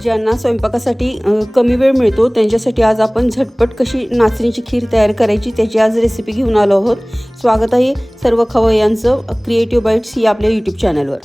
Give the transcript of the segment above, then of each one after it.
ज्यांना स्वयंपाकासाठी कमी वेळ मिळतो त्यांच्यासाठी आज आपण झटपट कशी नाचणीची खीर तयार करायची त्याची आज रेसिपी घेऊन आलो आहोत. स्वागत आहे सर्व खवयांचं क्रिएटिव्ह बाईट्स ही आपल्या यूट्यूब चॅनलवर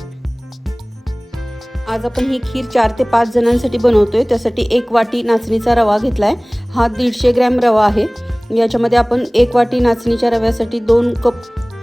आज आपण ही खीर चार ते पाच जणांसाठी बनवतोय. त्यासाठी एक वाटी नाचणीचा रवा घेतला आहे हा दीडशे ग्रॅम रवा आहे. याच्यामध्ये आपण एक वाटी नाचणीच्या रव्यासाठी दोन कप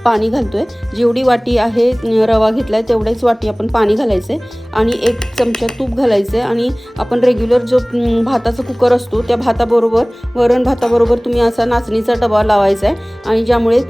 पाणी घालतो आहे जेवढी वाटी आहे रवा घेतला आहे तेवढेच वाटी आपण पाणी घालायचं आहे आणि एक चमचा तूप घालायचं आहे आणि आपण रेग्युलर जो भाताचा कुकर असतो त्या भाताबरोबर वरण भाताबरोबर तुम्ही असा नाचणीचा डबा लावायचा आहे. आणि ज्यामुळे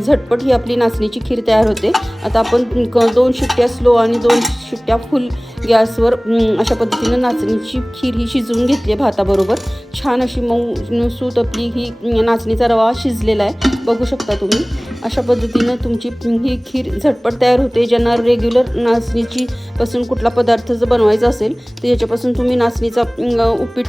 झटपट ही आपली नाचणीची खीर तयार होते. आता आपण क- दोन शिट्ट्या स्लो आणि दोन शिट्ट्या फुल गॅसवर अशा पद्धतीनं नाचणीची खीर ही शिजवून घेतली आहे भाताबरोबर. छान अशी मऊ सूत आपली ही नाचणीचा रवा शिजलेला आहे. बघू शकता तुम्ही. अशा पद्धतीनं तुमची ही खीर झटपट तयार होते. ज्यांना रेग्युलर नाचणीची पासून कुठला पदार्थ जर बनवायचा असेल तर याच्यापासून तुम्ही नाचणीचा उपीट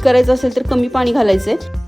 करायचं असेल तर कमी पाणी घालायचं आहे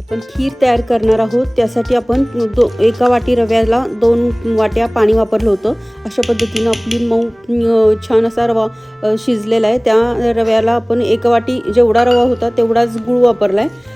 आपण खीर तयार करणार आहोत. त्यासाठी आपण दो एका वाटी रव्याला दोन वाट्या पाणी वापरलं होतं. अशा पद्धतीनं आपली मऊ छान असा रवा शिजलेला आहे. त्या रव्याला आपण एका वाटी जेवढा रवा होता तेवढाच गूळ वापरला आहे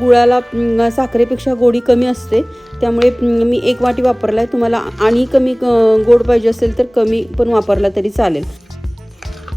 गुळाला साखरेपेक्षा गोडी कमी असते. त्यामुळे मी एक वाटी वापरला आहे तुम्हाला आणि कमी गोड पाहिजे असेल तर कमी पण वापरला तरी चालेल.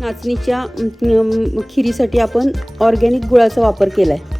नाचणीच्या खिरीसाठी आपण ऑर्गॅनिक गुळाचा वापर केला आहे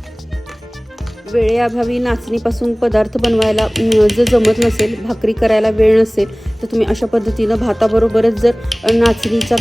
वेळेअभावी नाचणीपासून पदार्थ बनवायला जर जमत नसेल भाकरी करायला वेळ नसेल तर तुम्ही अशा पद्धतीनं भाताबरोबरच जर नाचणीचा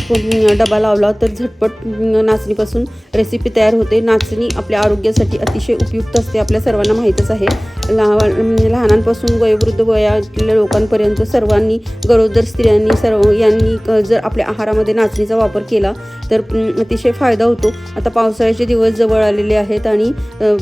डबा लावला तर झटपट नाचणीपासून रेसिपी तयार होते. नाचणी आपल्या आरोग्यासाठी अतिशय उपयुक्त असते आपल्या सर्वांना माहीतच आहे. लहान लहानांपासून वयोवृद्ध वयातल्या लोकांपर्यंत सर्वांनी गरोदर स्त्रियांनी सर्व यांनी जर आपल्या आहारामध्ये नाचणीचा वापर केला तर अतिशय फायदा होतो. आता पावसाळ्याचे दिवस जवळ आलेले आहेत आणि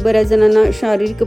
बऱ्याच जणांना शारीरिक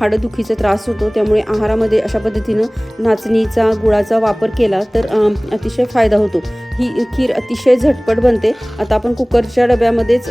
हाडदुखीचा त्रास होतो. त्यामुळे आहारामध्ये अशा पद्धतीनं नाचणीचा गुळा याचा वापर केला तर अतिशय फायदा होतो. ही खीर अतिशय झटपट बनते. आता आपण कुकरच्या डब्यामध्येच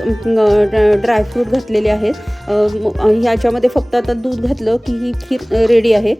ड्रायफ्रूट घातलेले आहेत. ह्याच्यामध्ये फक्त आता दूध घातलं की ही खीर रेडी आहे.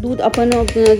दूध आपण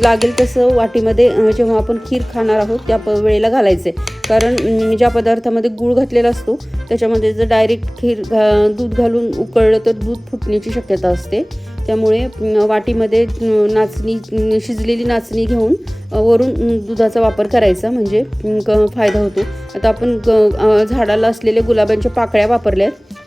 लागेल तसं वाटीमध्ये जेव्हा आपण खीर खाणार आहोत त्या वेळेला घालायचे. कारण ज्या पदार्थामध्ये गूळ घातलेला असतो त्याच्यामध्ये जर डायरेक्ट खीर घा दूध घालून उकळलं तर दूध फुटण्याची शक्यता असते. त्यामुळे वाटीमध्ये नाचणी शिजलेली नाचणी घेऊन वरून दुधाचा वापर करायचा म्हणजे क- फायदा होतो. आता आपण ग- झाडाला असलेल्या गुलाबांच्या पाकळ्या वापरल्या आहेत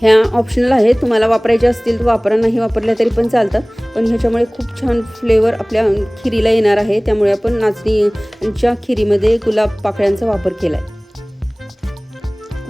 ह्या ऑप्शनल आहेत. तुम्हाला वापरायच्या असतील तर वापरा. नाही वापरल्या तरी पण चालतात पण ह्याच्यामुळे खूप छान फ्लेवर आपल्या खिरीला येणार आहे. त्यामुळे आपण नाचणीच्या खिरीमध्ये गुलाब पाकळ्यांचा वापर केला आहे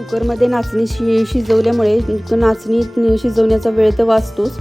कुकरमध्ये नाचणी शि शिजवल्यामुळे नाचणी शिजवण्याचा वेळ तर वाचतोच.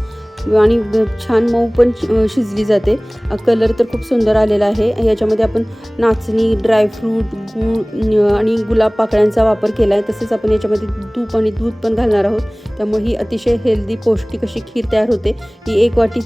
आणि छान मऊ पण शिजली जाते. कलर तर खूप सुंदर आलेला आहे. याच्यामध्ये आपण नाचणी ड्रायफ्रूट गूळ आणि गुलाब पाकळ्यांचा वापर केला आहे तसेच आपण याच्यामध्ये तूप आणि दूध पण घालणार आहोत. त्यामुळे ही अतिशय हेल्दी पौष्टिक अशी खीर तयार होते. ही एक वाटी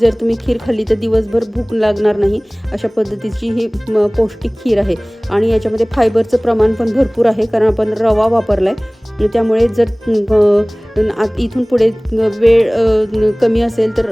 जर तुम्ही खीर खाल्ली तर दिवसभर भूक लागणार नाही. अशा पद्धतीची ही म- पौष्टिक खीर आहे. आणि याच्यामध्ये फायबरचं प्रमाण पण भरपूर आहे कारण आपण रवा वापरला आहे त्यामुळे जर आत- इथून पुढे वेळ कमी असेल तर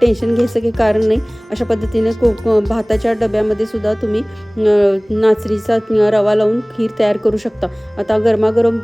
टेन्शन घ्यायचं काही कारण नाही. अशा पद्धतीने को भाताच्या डब्यामध्ये सुद्धा तुम्ही नाचरीचा रवा लावून खीर तयार करू शकता. आता गरमागरम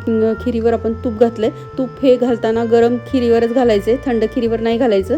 खिरीवर आपण तूप घातलं आहे तूप हे घालताना गरम खिरीवरच घालायचं आहे थंड खिरीवर नाही घालायचं.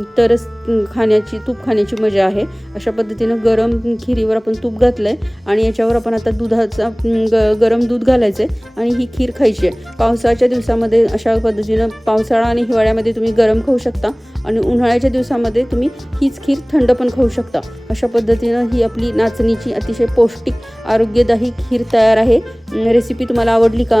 तरच खाण्याची तूप खाण्याची मजा आहे. अशा पद्धतीनं गरम खिरीवर आपण तूप घातलं आहे आणि याच्यावर आपण आता दुधाचा ग गरम दूध घालायचं आहे आणि ही खीर खायची आहे. पावसाच्या दिवसामध्ये अशा पद्धतीनं पावसाळा आणि हिवाळ्यामध्ये तुम्ही गरम खाऊ शकता आणि उन्हाळ्याच्या दिवसामध्ये तुम्ही हीच खीर थंड पण खाऊ शकता. अशा पद्धतीनं ही आपली नाचणीची अतिशय पौष्टिक आरोग्यदायी खीर तयार आहे. रेसिपी तुम्हाला आवडली का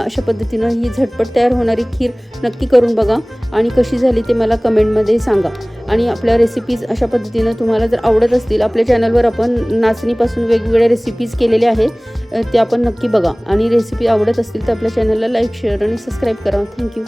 अशा पद्धतीनं ही झटपट तयार होणारी खीर नक्की करून बघा आणि कशी झाली ते मला कमेंटमध्ये सांगा. आणि आपल्या रेसिपीज अशा पद्धतीनं तुम्हाला जर आवडत असतील आपल्या चॅनलवर आपण नाचणीपासून वेगवेगळ्या रेसिपीज केलेल्या आहेत ते आपण नक्की बघा. आणि रेसिपी आवडत असतील तर आपल्या चॅनलला लाईक शेअर आणि सबस्क्राईब करा. Thank you